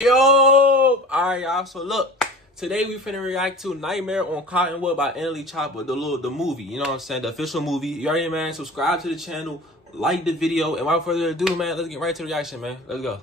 Yo, all right, y'all. So look, today we finna react to Nightmare on Cottonwood by NLE Choppa, the little the movie. You know what I'm saying? The official movie. You already, man. Subscribe to the channel, like the video, and without further ado, man, let's get right to the reaction, man. Let's go.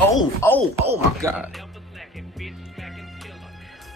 Oh, oh, oh my God.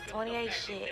28 shit.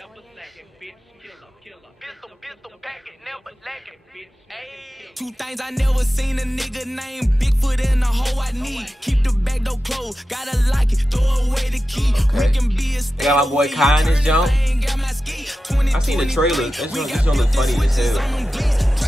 Two things I never seen a nigga named Bigfoot in a hole I need. Keep the back door closed, gotta lock it, throw away the key. Okay. We can be a Got my boy Kai in this jump. I seen the trailer. This one, this one look funny as hell.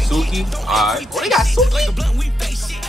Suki, alright. Oh, they got Suki?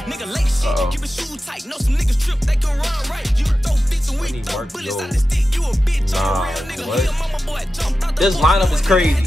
Nigga late shit, Uh-oh. keep it shoe tight. Know some niggas trip, they can run right. You throw fits and we Need throw work, bullets yo. out the stick. You a bitch, Nah, I'm a real nigga. what? Mama boy jumped out the This lineup is crazy.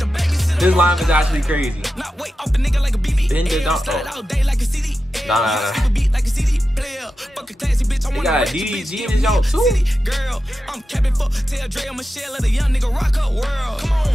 Had to babysit This a lineup is actually crazy. Not wait off a nigga like a BB. Bend it Yeah, down. slide Oh. day like a CD. Nah, nah, nah. Skip a beat like a CD player. Fuck a classy bitch. I They got DDG in Give this me joint, a too. Girl, I'm capping for tell Dre I'm a shell of the young nigga rock her world. Come on.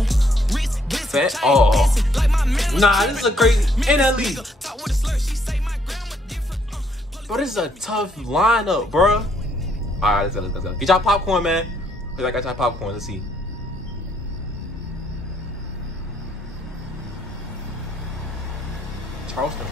Wrist, glisten, Fat- oh. glisten, like my man was Nah, this is a crazy tripping. NLE. Nigga, talk a slur, she say my grammar different. Uh, police Bro, this is a tough lineup, bro. Let's go, let's go, let's go. Get y'all popcorn, man. I got y'all popcorn. Let's see. Charleston.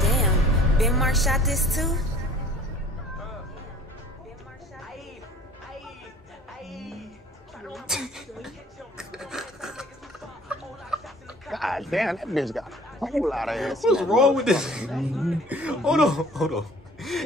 Damn. Ben Mark shot this too? God damn, that bitch got a whole lot of ass. What's wrong with this? Mm-hmm. hold on, hold on.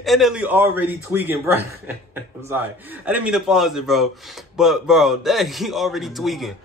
NLE already tweaking, bro. I'm sorry. I didn't mean to pause it, bro. But, bro, that he already tweaking.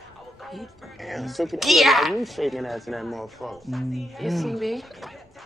Damn, Suki, Yeah. yeah. you shaking ass in that motherfucker. It's me.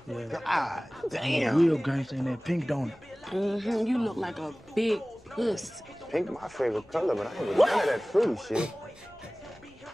God damn. Real gangster in that pink donut. Mm-hmm. You look like a big puss. Pink my favorite color, but I ain't with none of that fruity shit.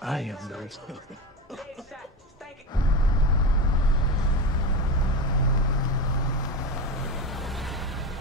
I am though.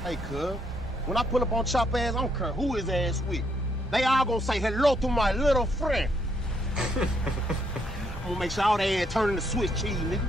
Hey, cuz, when I pull up on Chop ass, I don't care who his ass with. They all gonna say hello to my little friend. I'm gonna make sure all they ass turn into Swiss cheese, nigga.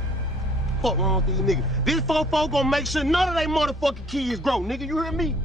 Fuck wrong with these niggas. This fofo gonna make sure none of they motherfucking kids grow, nigga. You hear me?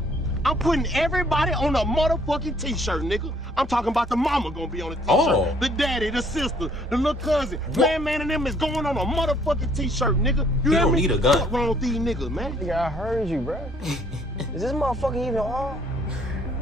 I'm putting everybody on a motherfucking t-shirt, nigga. I'm talking about the mama gonna be on a t-shirt. Oh. The daddy, the sister, the little cousin. Man, man, and them is going on a motherfucking t-shirt, nigga. You He hear don't me? need a gun. Fuck wrong with these niggas, man? Nigga, I heard you, bro. Is this motherfucker even on?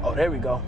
Oh, there we go.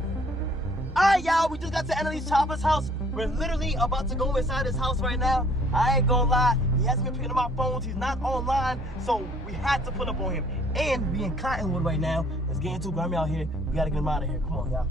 Alright, y'all, we just got to NLE Choppa's house. We're literally about to go inside his house right now. I ain't gonna lie, he hasn't been picking up my phones, he's not online, so we had to pull up on him. And we in Cottonwood right now. Let's get into Grammy out here. We gotta get him out of here. Come on, y'all.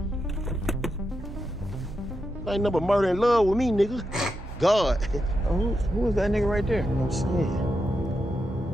Ain't number murder in love with me, nigga. God. Who, who is that nigga right there? You know what I'm saying?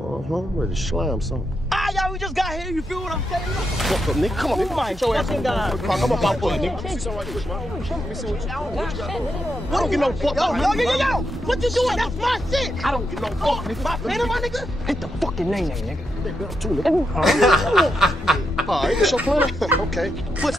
Uh-huh, I'm ready to slam something. Alright, y'all, we just got here. You feel what I'm saying? Fuck up, nigga. Come on, nigga. my your fucking God. motherfucking car. Come on, my foot, nigga. Let me see something right quick, man. Let me see what you I don't get no fuck. Yo, yo, yo, yo, yo. What you doing? That's my shit. I don't get no fuck, nigga. My pen, my nigga. Hit the fucking name, nigga. They built two, nigga. All right, that's your plan? Okay. Put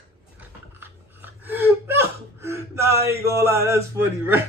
Nah, I ain't gonna lie. That's funny, bro.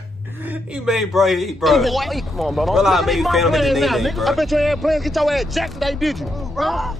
He made, bro, he, bro. Come on, bro. Bro, Don't I made my Phantom plan in the name, bro. I bet your ass plans get your ass jacked today, did you? Bro.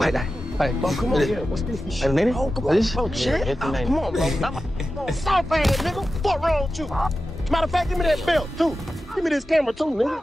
Hey, hey, hey, bro, come on. Yeah, what's this? Hey, nigga. Oh, come on. Bro, chill. Hit the name. Come on, bro. Soft ass, nigga. Fuck wrong with you? Matter of fact, give me that belt, too. Give me this camera, too, nigga.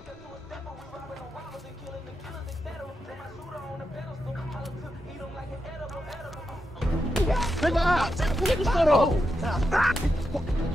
Nigga, ah, nigga, shut up.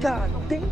God damn.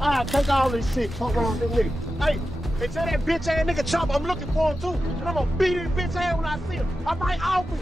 Ah, take all this shit. Fuck around with this nigga. Hey, and tell that bitch ass nigga chop I'm looking for him too. And I'm gonna beat his bitch ass when I see him. I might off him.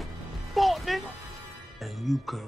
Fuck, nigga. And you could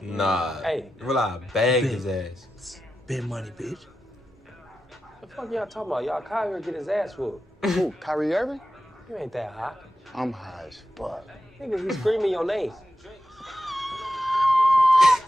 Nah. Hey. Real I bagged his ass. bet money, bitch. What the fuck y'all talking about? Y'all Kyle here get his ass whooped. Who, Kyrie Irving? You ain't that hot. I'm high as fuck. Nigga, he's screaming your name.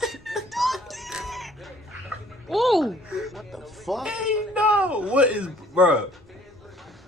Ooh. What the fuck? Hey, no. What is, bro?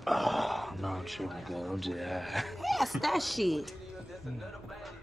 Oh, No, I'm tripping, girl. I'm just high. Yes, that shit.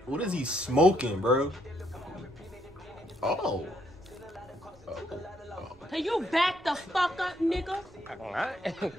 What is he smoking, bro? Oh. Can you back the fuck up, nigga?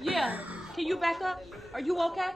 Yeah. Can you back up? Are you okay?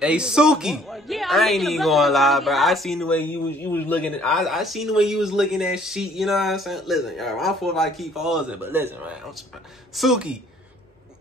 Hey Suki, Yeah, I ain't even gonna lie, bro. brother. I seen the way you was you was looking at I I seen the way you was looking at sheet, you know what I'm saying? Listen, yo, I'm for if I keep pausing, but listen, man, I'm trying. Suki,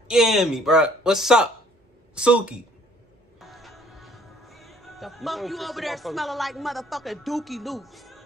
yeah me, bro. What's up? Suki. The fuck you over there smelling like motherfucking dookie loose.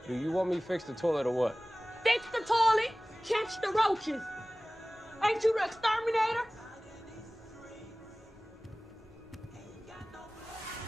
Do you want me to fix the toilet or what? Fix the toilet, catch the roaches. Ain't you the exterminator?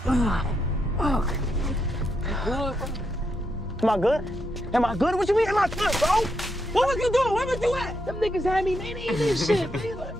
Am I good? Am I good? What you mean? Am I good, bro? What was you doing? Where was you at? Them niggas had me man eating this shit, man.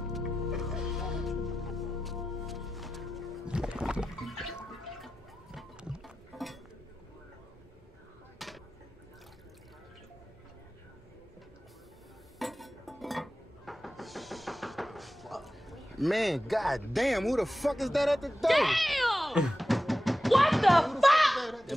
Man, goddamn, who the fuck is that at the door? Damn!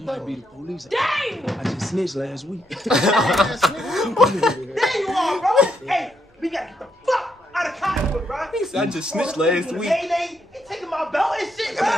Might be the police. Damn! I just snitched last week. There you are, bro. Hey, we gotta get the fuck out of Cottonwood, bro. He said I just snitched last week. Hey, they, they taking my belt and shit, bro.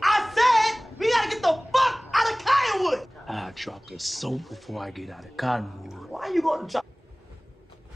I said we gotta get the fuck out of Cottonwood. I drop the soap before I get out of Cottonwood. Why you going to drop?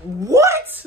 What?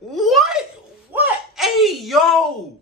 What? What? Hey, yo.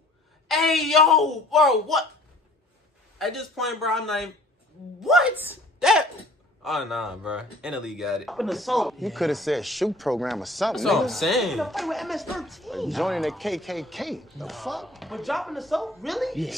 Hey, yo, bro, what? At this point, bro, I'm not even. What? That. Oh, nah, bro. Italy got it. in the soul? You could have said shoot program or something. That's what I'm nigga. saying. Fight with MS-13. Joining the KKK. The fuck? But dropping the soap? Really? Yeah.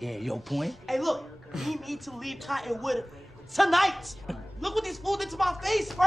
Yeah, your point? Hey, look, we need to leave Cottonwood tonight. Look what these fools did to my face, bro.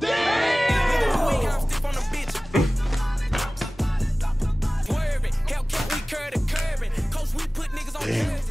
Damn,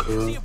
cuz. Feel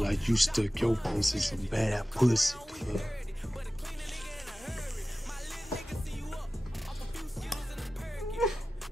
like you stuck your face in some bad pussy, cuz.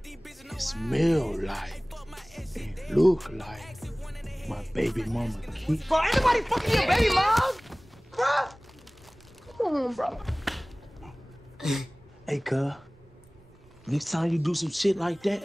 It smell like and look like my baby mama Keith. Bro, anybody fucking your baby mom? Bro. Come on, bro. Hey, cuz. Next time you do some shit like that,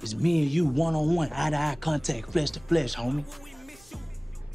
it's me and you one on one, eye to eye contact, flesh to flesh, homie.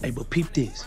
Hey, but peep this.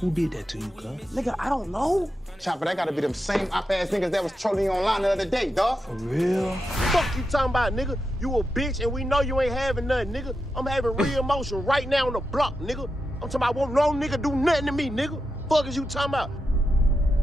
Who did that to you, cuz? Nigga, I don't know. Choppa, that gotta be them same op-ass niggas that was trolling you online the other day, dog. For real? Fuck you talking about, nigga. You a bitch and we know you ain't having nothing, nigga. I'm having real emotion right now on the block, nigga. I'm talking about won't no nigga do nothing to me, nigga. Fuck is you talking about?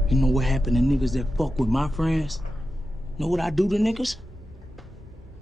You know what happened to niggas that fuck with my friends? Know what I do to niggas?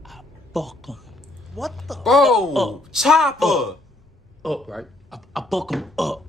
I fuck them. What the? Bro, Choppa. Up, right? I, I fuck them up.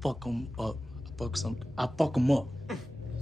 Fuck them up. I fuck some. I fuck them up.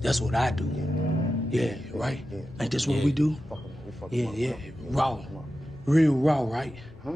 That's what I do. Yeah, right? Ain't this what we do? Yeah, yeah. Raw. Real raw, right? Huh?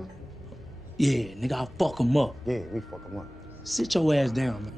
Yeah, nigga, I fuck them up. Yeah, we fuck them up. Sit your ass down, man.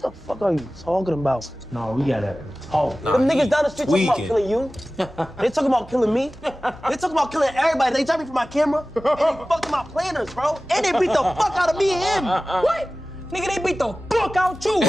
What the fuck are you talking about? No, we gotta talk. Oh, nah, Them niggas down the street talking about killing you. they talking about killing me. They talking about killing everybody. They dropped me from my camera. And they fucked my planners, bro. And they beat the fuck out of me and him. What? Nigga, they beat the fuck out you.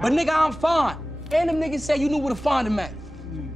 but nigga, I'm fine. And them niggas say you knew where to find him at. Hmm.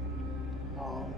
Um,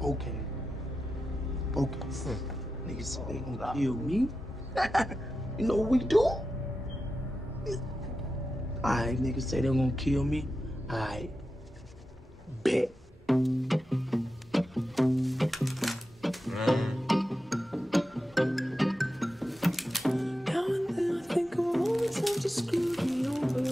okay. Okay. Hmm. Niggas say they gonna kill me. you know what we do? Alright, niggas say they're gonna kill me. Alright. Bet.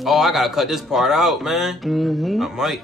Oh, I gotta cut this part out, man. Mm-hmm. I might.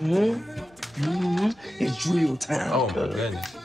Mm-hmm. It's drill time. Oh my goodness.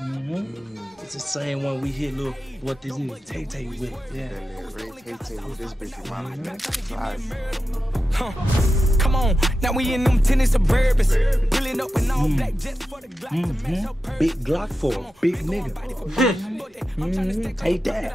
Mm-hmm. It's the same one we hit little what this is, Tay Tay with. Yeah. Come on, now we in them tennis suburbans. Pulling up in all black jets for the Glock. Mm-hmm. Big Glock for a big nigga. mm-hmm. Take that.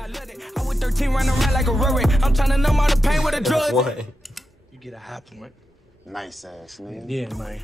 I was 13 running around like a Rory. I'm trying to numb all the pain with a drug. You get a high point. Nice ass, nigga. Yeah, man.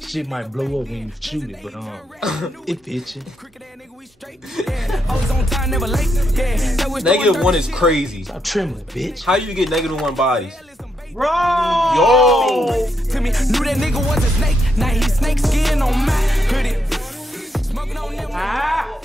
Shit might blow up when you shoot it, but um, it fits you. I was on time, never late. Yeah, that was Negative one is crazy. Stop trembling, bitch. How you get negative one bodies? Bro! Yo! to me. Knew that nigga was a snake. Now he snake skin on my hoodie. Smoking on them. Ah!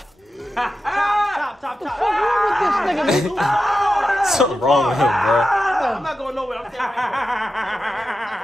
nigga. Something wrong with him, bro. I'm not going nowhere. I'm staying right here.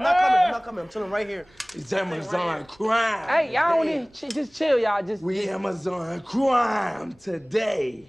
I'm not coming. I'm not coming. I'm chilling right here. It's Amazon crime. Hey, y'all don't even ch- just chill, y'all. Just We Amazon crime today.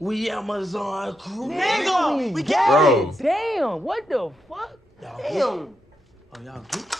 We Amazon crime. Nigga, we get Bro. it. damn. What the fuck? Damn. Oh, y'all get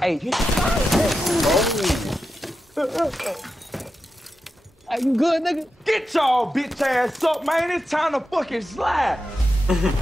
Hey, oh. Hey, you good, nigga? Get y'all bitch ass up, man. It's time to fucking slide.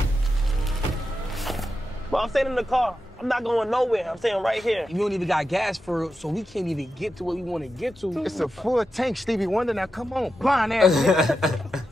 But I'm staying in the car. I'm not going nowhere. I'm staying right here. You don't even got gas for it, so we can't even get to where we want to get to. It's a full tank, Stevie Wonder. Now come on, blind ass nigga.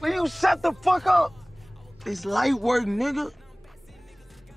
Will you shut the fuck up? It's light work, nigga.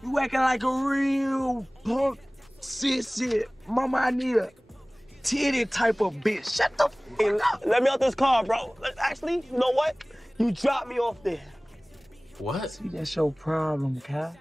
You acting like a real punk sissy. Mama, I need a titty type of bitch. Shut the Hey, fuck up. let me out this car, bro. Actually, you know what? You drop me off there. What? See, that's your problem, Kyle.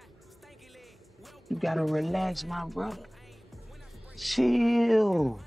You gotta relax, my brother. Chill.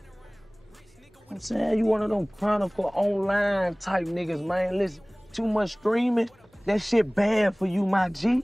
I'm saying you one of them chronicle online type niggas, man. Listen, too much streaming, that shit bad for you, my G.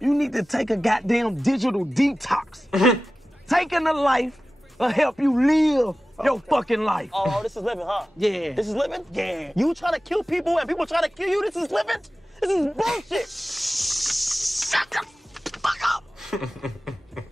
You need to take a goddamn digital detox. Taking a life will help you live your fucking life. Oh, oh, this is living, huh? Yeah. This is living? Yeah. You trying to kill people and people trying to kill you? This is living? This is bullshit.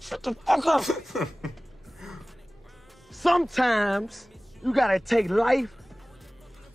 Shut the fuck up. Sometimes you gotta take life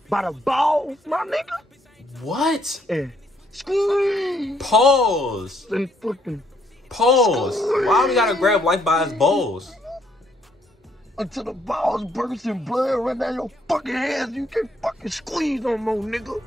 by the balls, my nigga, What? and squeeze Pause. and fucking Pause. Why we gotta grab life by his balls? until the balls burst and blood run down your fucking hands. You can't fucking squeeze no more, nigga.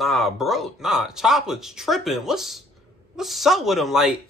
Nah, bro. Nah, Choppa's tripping. What's what's up with him? Like,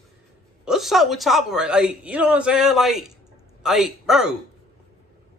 what's up with Choppa? Right? Like, you know what I'm saying? Like, like, bro.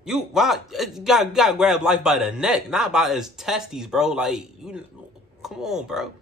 You why you gotta gotta grab life by the neck, not by his testes, bro. Like, you come on, bro.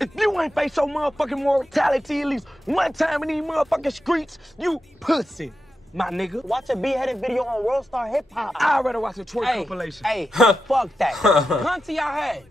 If you ain't face your motherfucking mortality at least one time in these motherfucking streets, you pussy, my nigga. Watch a beheaded video on World Star Hip Hop. I'd rather watch a twerk Hey, compilation. hey, fuck that. Gun to your head.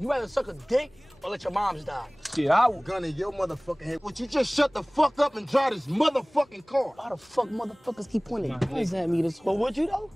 You rather suck a dick or let your moms die? Shit, I would. Gun in your motherfucking head. Would you just shut the fuck up and drive this motherfucking car? Why the fuck motherfuckers keep pointing guns at me this But would you though?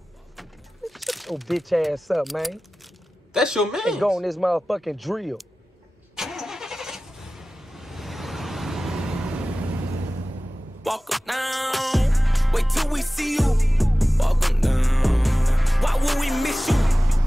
Shut your bitch ass up, man. That's your man. And go on this motherfucking drill. Walk 'em down. Till we see you. 'em down. Why would we miss you?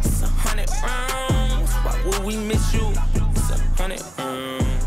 It's a hundred rounds. Why would we miss you? It's a hundred rounds.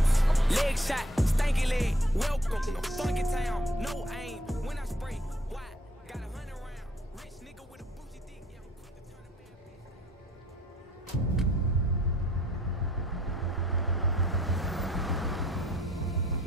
Leg shot, stanky leg. Welcome to funky town. No aim when I spray. Why? Got a hundred round. Rich nigga with a bougie dick. Yeah, I'm quick to turn a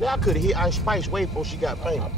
man. Now I could hit Ice Spice way before she got famous.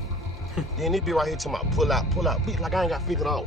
then it be right here to my pull out, pull out. Bitch, like I ain't got figured out.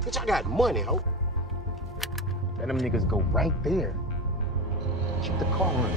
Bitch, I got money, ho. Let them niggas go right there. Keep the car running.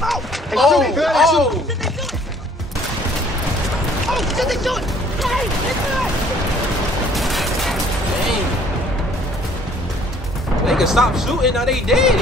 Oh! Hey, Oh, shoot it, oh. shoot it. Oh, shit, they do it! Hey, it's Dang. They can stop shooting, now they dead.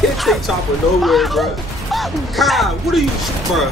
Can't take Choppa nowhere, bro. Kyle, what are you, bro?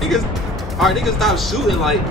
Niggas, alright, niggas stop shooting, like,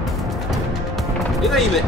you're not even.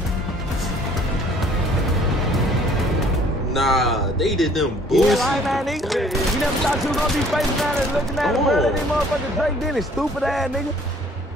Nah, they did them Yeah, bullshit. right, man, nigga. You never thought you was gonna be facing down and looking at him, Oh. man. That motherfucking Drake Dennis, stupid ass nigga.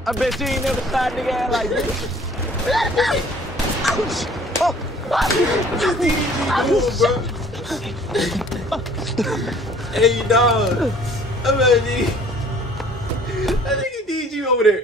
I bet you ain't never shot nigga ass like this. Hey, dog. I'm a nigga. That nigga DG over there.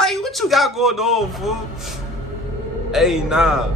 Hey, what you got going on, fool? Hey, nah.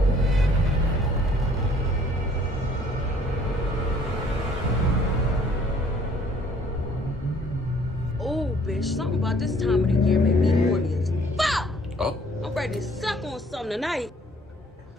Bitch, something about this time of the year made me horny as fuck. Oh. I'm ready to suck on something tonight.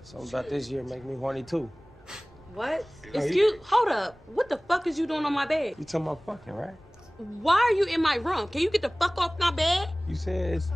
Something about this year make me horny too. What? Hey. Excuse, hold up. What the fuck is you doing on my bed? You talking about fucking, right? Why are you in my room? Can you get the fuck off my bed? You said it's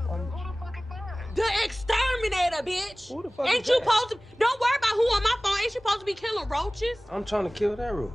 The exterminator, bitch. Who the fuck Ain't is you that? supposed to? Don't worry about who on my phone. Ain't you supposed to be killing roaches? I'm trying to kill that roach.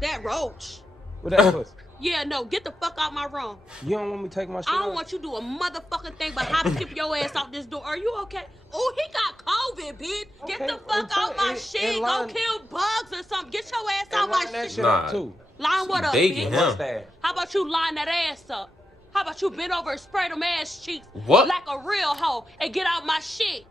That roach. What that was? Yeah, no, get the fuck out my room. You don't want me to take my shit I don't off? want you to do a motherfucking thing but hop skip your ass out this door. Are you okay? Oh, he got COVID, bitch. Get the fuck out my and- shit. and Go kill bugs or something. Get your ass out my shit. shit Nah. too. Line what up, bitch? him. Mustache. How about you line that ass up? How about you bend over and spray them ass cheeks What? like a real hoe and get out my shit?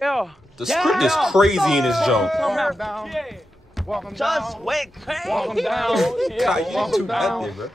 Yeah. The script is crazy in this joint. Walk 'em down. Walk 'em Just down. went crazy. Walk 'em down. God, you Walk too 'em down. active, bro.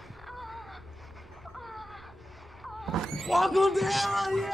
Walk 'em down, yeah.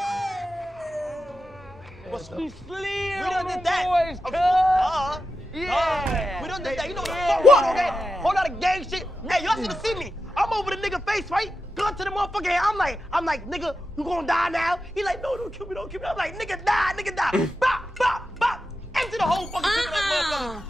But we slid We done did that. Boys, uh, yeah. we done did that. You know what the fuck what, okay? Whole lot of gang shit. Hey, y'all should have seen me. I'm over the nigga face, right? Gun to the motherfucker head. I'm like, I'm like, nigga, you gonna die now? He like, no, don't kill me, don't kill me. I'm like, nigga, die, nigga, die. bop, bop, bop. Empty the whole fucking thing of Uh-uh. motherfucker.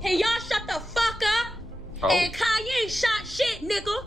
Hey, y'all shut the fuck up. Oh. And Kai, you ain't shot shit, nigga.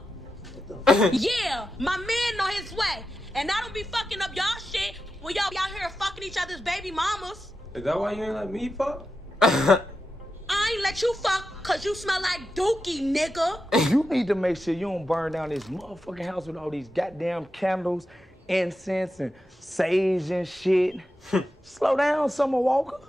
yeah, my man know his way. And I don't be fucking up y'all shit when y'all be out here fucking each other's baby mamas. Is that why you ain't let me fuck? I ain't let you fuck cause you smell like dookie, nigga. You need to make sure you don't burn down this motherfucking house with all these goddamn candles, incense, and sage and shit. Slow down, Summer Walker.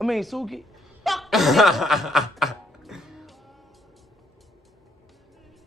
I mean, Suki.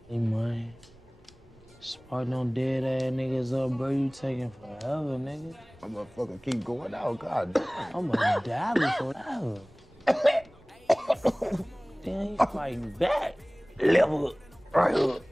Hey man, sparking on dead ass niggas up, bro. You taking forever, nigga. I'm gonna fucking keep going out. God damn. I'm gonna die before that. Damn, you fighting back. Level up, right up,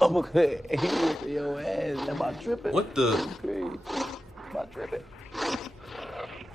uppercut. He went to your ass. Am I tripping? What the? Am I tripping?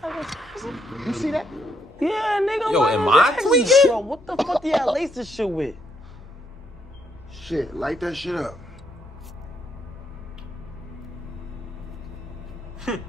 You see that? Yeah, nigga. Yo, Michael am I tweaking? Bro, what the fuck do y'all lace this shit with? Shit, light that shit up. You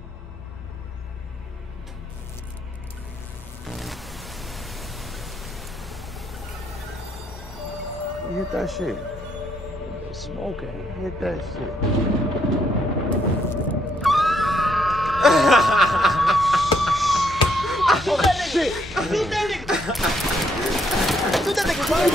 hit that shit. Smoking. Hit that shit. I ain't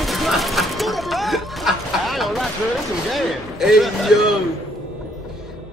gonna lie, that's some gas. Hey, yo.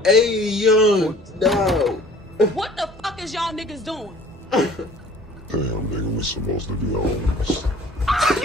Hey, yo. No. what the fuck is y'all niggas doing? Damn, nigga, we supposed to be homies. He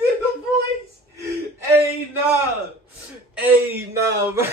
did the voice. Hey, nah. Hey, nah, man.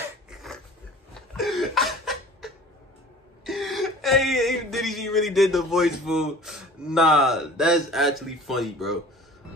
hey, did he really did the voice, fool? Nah, that's actually funny, bro.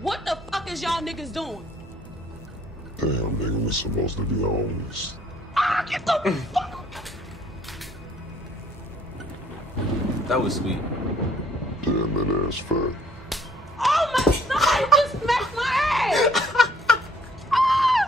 What the fuck is y'all niggas doing? Damn, nigga, we supposed to be homies. Ah, get the fuck! That was sweet. Damn, that ass fat. Oh my god, you just smacked my ass!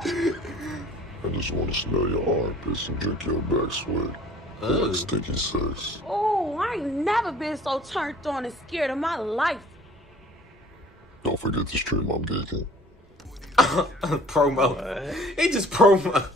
I just want to smell your armpits and drink your back sweat. Ugh. Like sticky sex. Oh, I ain't never been so turned on and scared in my life. Don't forget to stream I'm geeking. promo. He just promo.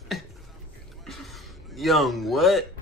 Young, what?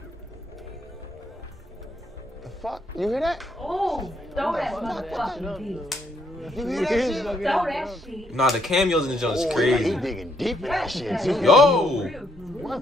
The fuck? You hear that? Oh, throw that motherfucking You hear that shit? Throw that shit. Nah, the cameos in the joint is yeah, crazy. he digging deep in that shit, too. Yo!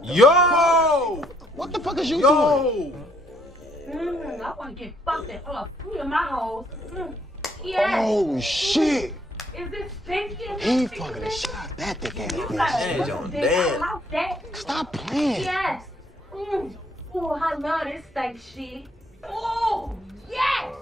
Yo! What the fuck is you doing? Yo! Mm, I want to get fucked at all three of my hoes. Mm. Yes. Oh, shit. Is this stinky? He fucking the shit out of that thick ass You bitch. gotta Damn, look damn. this. I like. Stop playing. Yes. Mm. Oh, I love this stank shit. Oh, yes.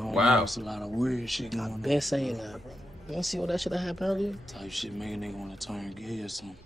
Wow. There's a lot of weird shit going on. Best saying that, bro. You don't see all that shit that happened earlier? Type shit make a nigga wanna turn gay or something.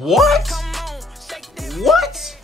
What? On, What?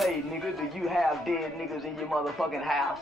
Say, nigga, do you have dead niggas in your motherfucking house?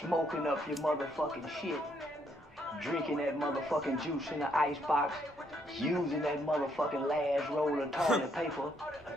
Smoking up your motherfucking shit. drinking that motherfucking juice in the icebox, using that motherfucking last roll of toilet paper,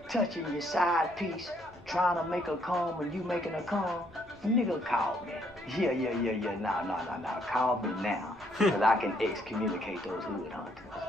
touching your side piece, trying to make a come when you making a come, nigga call me. Yeah, yeah, yeah, yeah. Nah, nah, nah, nah. Call me now. Cause I can excommunicate those hood hunters.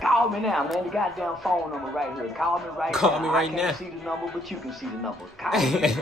Call me now, man. The goddamn phone number right here. Call me right now. Call me right I now. can't see the number, but you can see the number. Call me.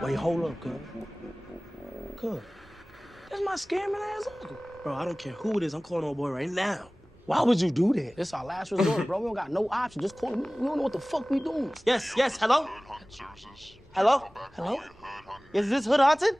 Wait, hold up, cuz. Cuz. That's my scamming ass uncle. Bro, I don't care who it is. I'm calling old boy right now. Why would you do that? It's our last resort, bro. We don't got no option. Just call him. We don't know what the fuck we doing. Yes, yes. Hello? Hello? Hello? Is this Hood Hunted?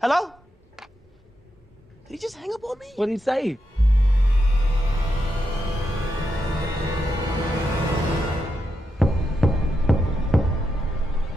Hello? Did he just hang up on me? What'd he say?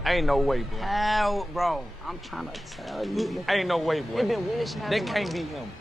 Ain't no way, boy. How, bro? I'm trying to tell you. Ain't no way, boy. It been weird shit That can't be him.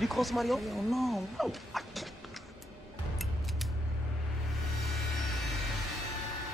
You call somebody else? Hell no, no.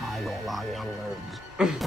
I ain't gonna lie, yeah, I'm nervous.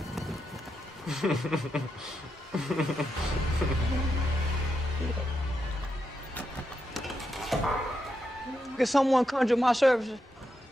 Can someone conjure my services?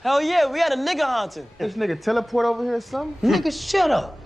Hell yeah, we had a nigga hunting. This nigga teleport over here or something? Nigga, shut up.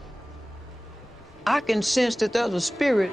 I can sense that there's a spirit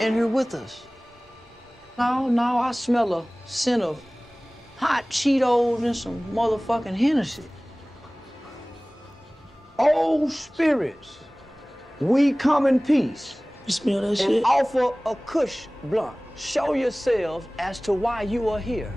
in here with us. No, no, I smell a scent of hot Cheetos and some motherfucking Hennessy. Oh, spirits, we come in peace. You smell that and shit? offer a kush blunt. Show yourselves as to why you are here.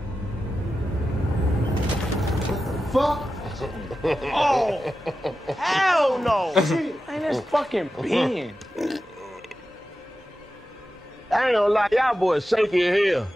Fuck. Oh, hell no. Man, that's fucking Ben. I ain't gonna lie, y'all boys shaky as hell.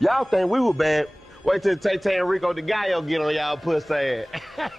Y'all think we were bad. Wait till Tay Tay and Rico the Gallo get on y'all pussy ass.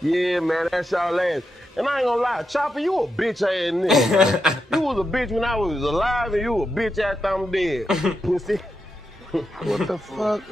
yeah, man, that's y'all ass. And I ain't gonna lie, Choppa, you a bitch ass nigga, man. You was a bitch when I was alive, and you a bitch after I'm dead. Pussy. What the fuck?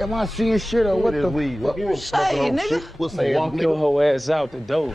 Am I seeing shit or what the weed? What you Hey, nigga. Pussy ass Walk nigga. your whole ass out the door.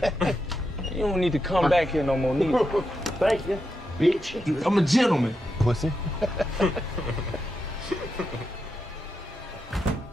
you don't need to come back here no more, neither. Thank you, bitch. I'm a gentleman. Pussy.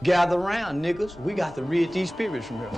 Gather around, niggas. We got to rid these spirits from here.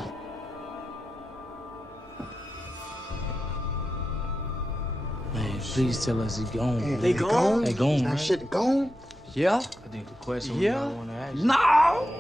Man, please tell us he's gone. They gone? They gone, That right? shit gone? Yeah? I think the question Yeah. we want to ask. No!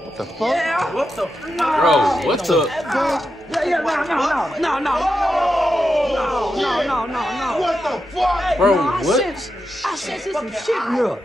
What the fuck? Yeah! What the Bro, what's up? Yeah, yeah, no, no, no, no, no. Oh! No, no, no, no, no. What the fuck? Bro, no, I what? sense, I sense there's some shit in here.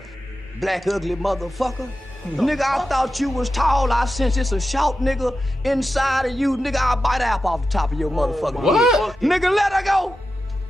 Black ugly motherfucker. Nigga, I thought you was tall. I sense it's a short nigga inside of you. Nigga, I'll bite the apple off the top of your motherfucking What? head. Nigga, let her go.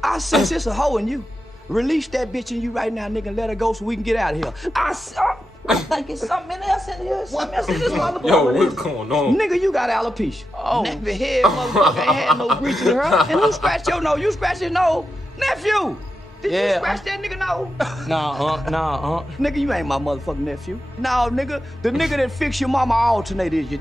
I sense it's a hoe in you. Release that bitch in you right now, nigga. Let her go so we can get out of here. I, s- uh, I think it's something else in here. Something else in this motherfucker. Yo, what's going on? Nigga, you got alopecia. Oh. Nappy head, motherfucker, ain't had no grease in her. And who scratched your nose? You scratched his nose? Nephew! Did you scratch that nigga nose? Nah, uh, nah, uh. nigga, you ain't my motherfucking nephew. No, nigga, the nigga that fixed your mama alternator is your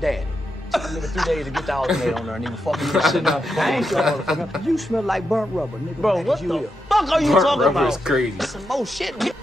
daddy. Took nigga three days to get the alternator on there and even fucking you. Shit not I ain't your motherfucker. You smell like burnt rubber, nigga. Bro, what the is. fuck are you Burnt talking rubber about? is crazy. Some more shit.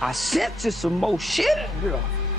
I sense it's some more shit. in.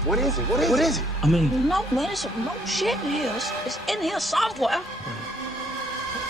What is it? What is it? it? I mean, No, man, there's some no shit in here. It's, it's in here somewhere.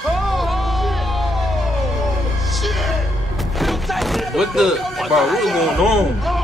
Oh! What the? Bro, what's going on?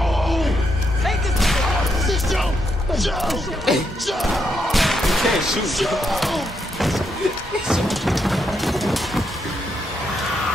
You can't shoot.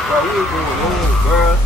Bro, what's going on, bro?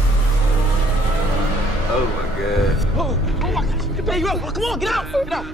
Oh my god. Oh, oh my God. Hey, you up? Come on, get out. Get out.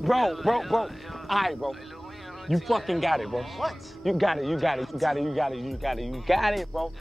Bro, bro, bro. All right, bro. You fucking got it, bro. What? You got it, you got it, you got it, you got it, you got it, you got it, bro.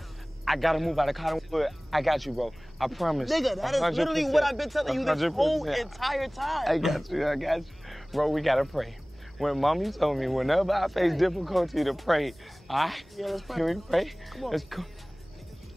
I gotta move out of Cottonwood. I got you, bro. I promise. Nigga, that is literally what I've been telling you this 100%. whole entire time. I got you, I got you. Bro, we gotta pray. When mommy told me whenever I face difficulty to pray, all right? Yeah, let's pray. Can we pray? Come on. Let's go.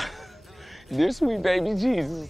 Dear sweet baby Jesus,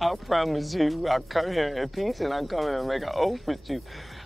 I promise you I'll come here in peace and I come coming to make an oath with you.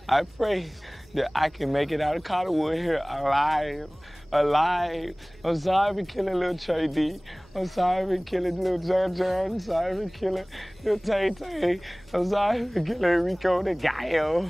I pray that I can make it out of Cottonwood here alive. alive. I'm sorry for killing little Trey D. I'm sorry for killing little John John. I'm sorry for killing little Tay Tay. I'm sorry for killing Rico the Gallo.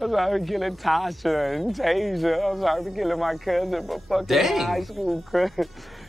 I'm sorry for killing Tasha and Tasia. I'm sorry for killing my cousin but Dang. my high school crush.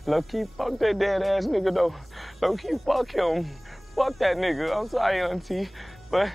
Low key, fuck that dead ass nigga though. Low key, fuck him. Fuck that nigga. I'm sorry, Auntie. But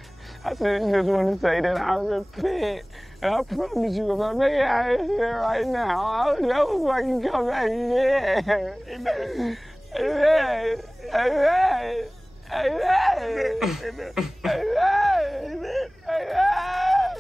I just want to say that I repent. And I promise you, if I make it out of here right now, I'll never fucking come back again. Amen. Amen. Amen. Amen. Amen. Amen.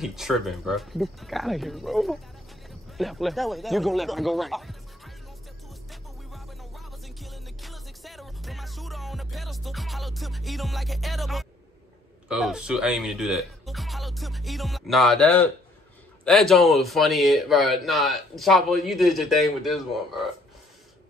He tripping, bro. Get the fuck out of here, bro. Left, left. that way. you go left, I go right. Oh shoot, I ain't mean to do that. Nah, that that joint was funny, bro. Nah, Choppa, you did your thing with this one, bro.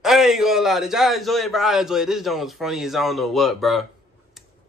I ain't gonna lie, did y'all enjoy it, bro? I enjoyed it. This joint was funny as I don't know what, bro.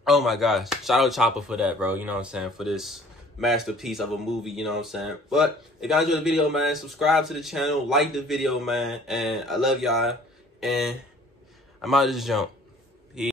Oh my gosh, shout out Choppa for that, bro. You know what I'm saying? For this masterpiece of a movie, you know what I'm saying? But if y'all enjoyed the video, man, subscribe to the channel, like the video, man, and I love y'all. And I'm out of this jump.